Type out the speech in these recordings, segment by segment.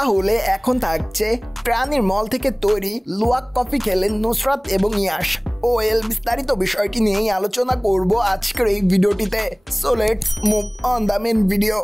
তাহলে এখন থাকছে প্রাণীর মল থেকে তৈরি লুয়াক কফি খেলেন নুসরাত এবং ইয়াশ। ও এল বিস্তারিত বিষয়টি নিয়েই আলোচনা করব আজকের এই ভিডিওটিতে। So let's move on the main video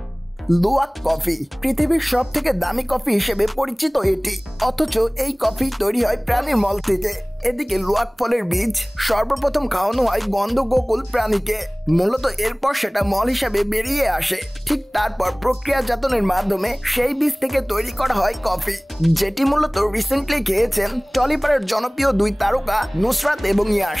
Luwak coffee পৃথিবীর সব থেকে দামি কফি হিসেবে পরিচিত এটি। অথচ এই কফি তৈরি হয় প্রাণীর মল থেকে। এদিকে লুয়াক ফলের বীজ সর্বপ্রথম খাওয়ানো হয় গন্ধ গোকুল প্রাণীকে। মূলত এরপর সেটা মল হিসাবে বেরিয়ে আসে। ঠিক তারপর প্রক্রিয়াজাতনের মাধ্যমে সেই বীজ থেকে তৈরি করা হয় কফি, যেটি মূলত রিসেন্টলি খেয়েছেন টলিপারের জনপ্রিয় দুই তারকা নুসরাত এবং ইয়াশ।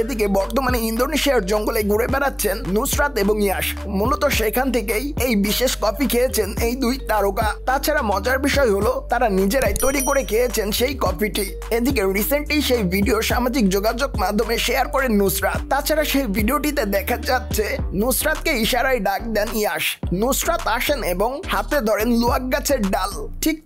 এদিকে বর্তমানে ইন্দোনেশিয়ার জঙ্গলে ঘুরে বেড়াচ্ছেন নুসরাত এবং ইয়াশ। মূলত সেখান থেকেই এই বিশেষ কফি খেয়েছেন এই দুই তারকা। তাছাড়া মজার বিষয় হলো, তারা নিজেরাই তৈরি করে খেয়েছেন সেই কফিটি। এদিকে রিসেন্টলি সেই ভিডিও সামাজিক যোগাযোগ মাধ্যমে শেয়ার করেন নুসরাত। তাছাড়া সেই ভিডিওটিতে দেখা যাচ্ছে, নুসরাতকে ইশারায় ডাক দেন ইয়াশ। নুসরাত আসেন এবং হাতে ধরেন লুয়াক গাছের ডাল। ঠিক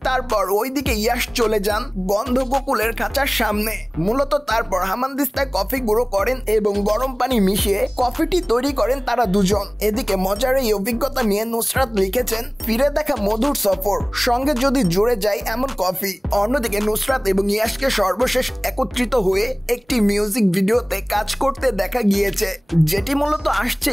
তারপর ওইদিকে ইয়াশ চলে যান গন্ধ গোকুলের খাঁচার সামনে। মূলত তারপর হামানদিস্তায় কফি গুঁড়ো করেন এবং গরম পানি মিশিয়ে কফিটি তৈরি করেন তারা দুজন। এদিকে মজার এই অভিজ্ঞতা নিয়ে নুসরাত লিখেছেন, ফিরে দেখা মধুর সফর, সঙ্গে যদি জুড়ে যায় এমন কফি। অন্যদিকে নুসরাত এবং ইয়াশকে সর্বশেষ একত্রিত হয়ে একটি মিউজিক ভিডিওতে কাজ করতে দেখা গিয়েছে, যেটি মূলত আসছে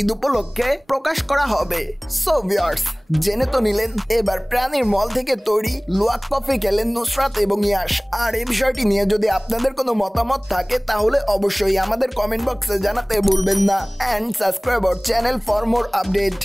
ঈদ উপলক্ষে প্রকাশ করা হবে। সো ভিউয়ার্স জেনে তো নিলেন, এবার প্রাণীর মল থেকে তৈরি লুয়াক, কফি খেলেন নুসরাত এবং ইয়াশ আর এই বিষয়টি নিয়ে যদি আপনাদের কোনো মতামত থাকে, তাহলে অবশ্যই আমাদের কমেন্ট বক্সে জানাতে ভুলবেন না। And subscribe our channel for more update